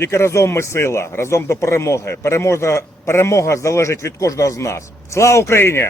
Тільки разом ми сила, разом до перемоги. Перемога, перемога залежить від кожного з нас. Слава Україні!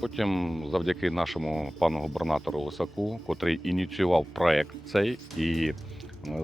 Потім, завдяки нашому пану губернатору Лисаку, котрий ініціював проект цей, і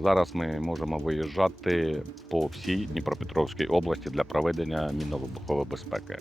зараз ми можемо виїжджати по всій Дніпропетровській області для проведення мінно-вибухової безпеки.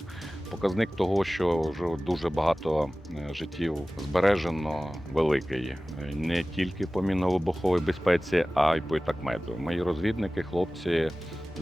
Показник того, що вже дуже багато е, життів збережено, великий Е, не тільки по мінно-вибуховій безпеці, а й по такмеду. Мої розвідники, хлопці,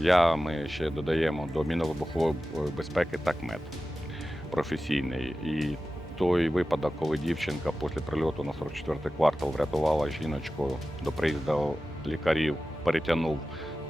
я ми ще додаємо до мінно-вибухової безпеки такмед професійний. І той випадок, коли дівчинка після прильоту на 44-й квартал врятувала жіночку до приїзду лікарів, перетягнув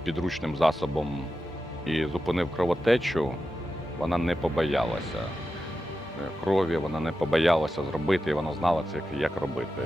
підручним засобом і зупинив кровотечу, вона не побоялася е, крові, вона не побоялася зробити, і вона знала це, як- робити.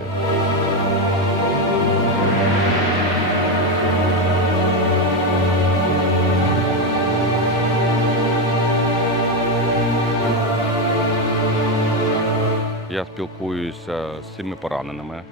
Я спілкуюся з цими пораненими,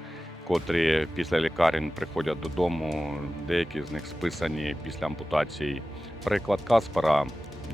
котрі після лікарень приходять додому. Деякі з них списані після ампутацій. Приклад Каспера,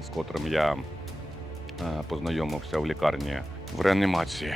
з котрим я е, познайомився в лікарні в реанімації,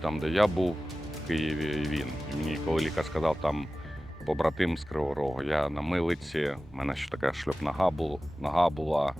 там, де я був в Києві, він. І мені, коли лікар сказав, там побратим з Кривого Рогу, я на милиці, в мене ще така шльоп нога, була.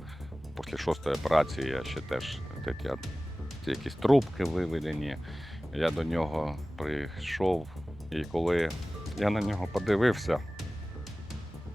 Після шостої операції я ще теж такі якісь трубки виведені. Я до нього прийшов, і коли я на нього подивився,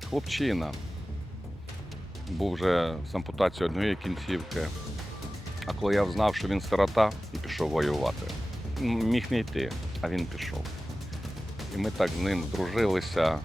хлопчина був вже з ампутацією однієї кінцівки. А коли я знав, що він сирота і пішов воювати, міг не йти, а він пішов. І ми так з ним здружилися.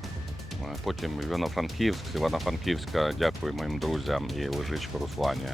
Е, Потім Івано-Франківськ, Івано-Франківська, дякую моїм друзям і Лежичко Руслані,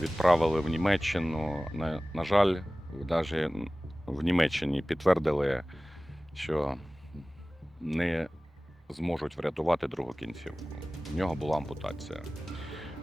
відправили в Німеччину. На, на жаль, навіть в Німеччині підтвердили, що не зможуть врятувати другу кінцівку. В нього була ампутація.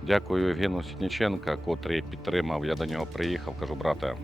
Дякую Євгену Сітніченка, котрий підтримав. Я до нього приїхав, кажу, брате,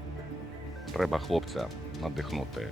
треба хлопця надихнути,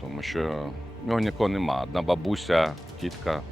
тому що в нього нікого нема. Одна бабуся, тітка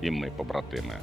і ми, побратими.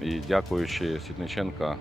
І дякуючи Сітниченка,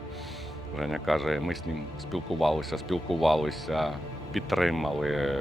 Женя каже, ми з ним спілкувалися, спілкувалися, підтримали,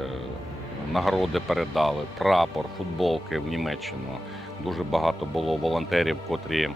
нагороди передали, прапор, футболки в Німеччину. Дуже багато було волонтерів, котрі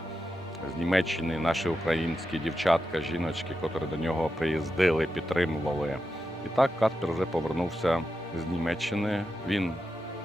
з Німеччини, наші українські дівчатка, жіночки, котрі до нього приїздили, підтримували. І так Каспер вже повернувся з Німеччини. Він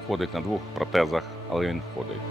ходить на двох протезах, але він ходить.